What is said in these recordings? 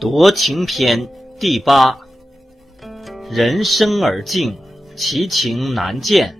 夺情篇第八。人生而静，其情难见；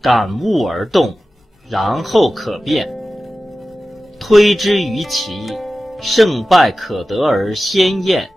感悟而动，然后可变。推之于其胜败可得而先验。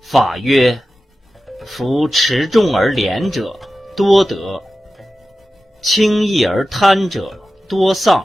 法曰：夫持重而廉者多得，轻易而贪者多丧，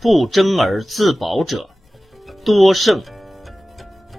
不争而自保者多胜。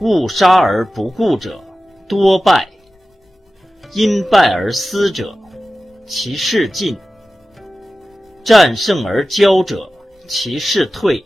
勿杀而不顾者多败，因败而思者，其事尽；战胜而骄者，其事退。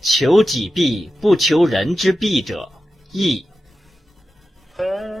求己必不求人之弊者易；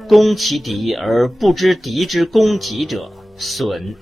攻其敌而不知敌之攻己者损。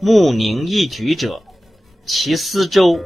目宁一举者，其思周；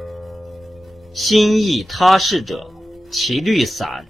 心意他事者。其虑散，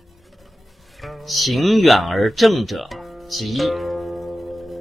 行远而正者吉；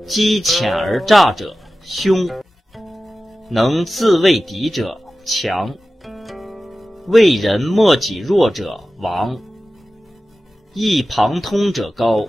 机浅而诈者凶；能自卫敌者强；为人莫己弱者亡；意旁通者高；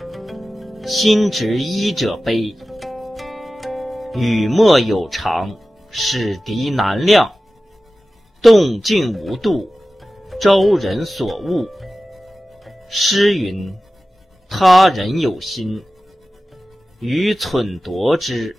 心直一者卑；语莫有常，使敌难量；动静无度。招人所恶。诗云：“他人有心，愚蠢夺之。”